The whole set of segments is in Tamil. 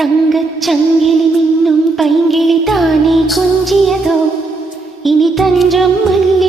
தங்கச் சங்கிலி மின்னும் பைங்கிளி தானே கொஞ்சியதோ? இனி தஞ்சம் மல்லிகை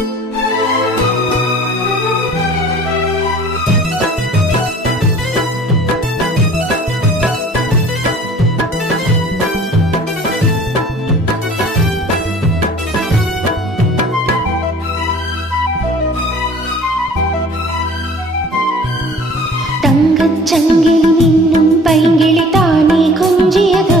சங்கிலி மின்னும் பைங்கிளி தானே கொஞ்சியதோ?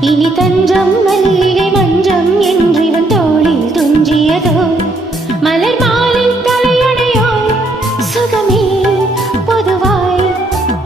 இனி தஞ்சம் மல்லிகை மஞ்சம் என்று இவன் தோளில் துஞ்சியதோ? மலர் மாலை தலையணையாய் சுகமே பொதுவாய்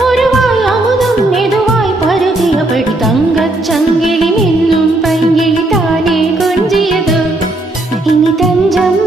ஒருவாய் அமுதம் மெதுவாய் பருகியபடி தங்கச் சங்கிலி மின்னும் பைங்கிளி தானே கொஞ்சியதோ? இனி தஞ்சம்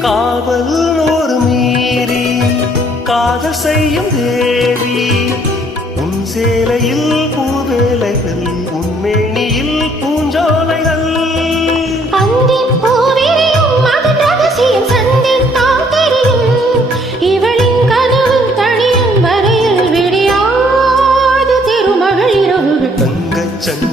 காவல் நூறு மீறி காதல் செய்யும் தேவி. உன் சேலையில் பூவேலைகள் உன்மேனியில் பூஞ்சோலைகள். அந்தின் பூவிரியும் அதன்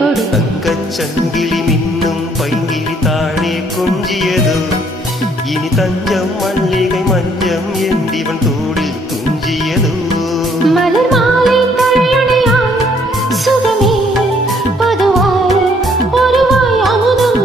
கொடு தங்கச்சங்கிலி மின்னும் பைங்கிலி தானே கொஞ்சியதும் இனி தஞ்சம் மல்லிகை மஞ்சம் என்றிவன் தோடில் துஞ்சியதோ. மலர் மாலை சுகமே பதுவாய் ஒருவாய் அமுதம்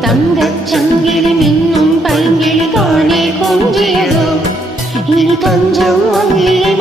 தங்கச்சங்கிலி மின்னும் பைங்கிலி தானே கொஞ்சியதோ. இனி தஞ்சம் மல்லிகை